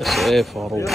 بس إيه فاروق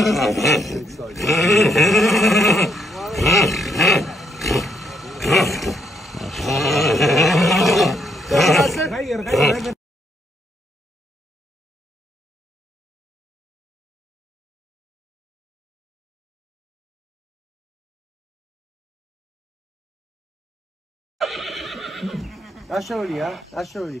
Lascia lì, eh? Lascialo lì.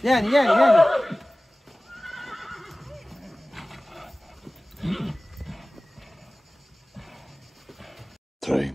Vieni, vieni, vieni. Three,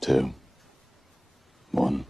two, one,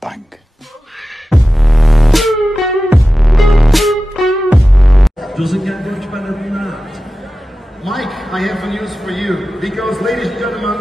bang. Doesn't get much better than that. Mike, I have news for you. Because, ladies and gentlemen, we are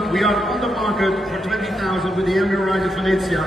on the market for 20,000 with the Rider Venezia.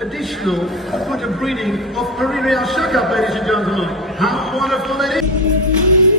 Additional for the breeding of Periria Shaka, ladies and gentlemen. How wonderful it is!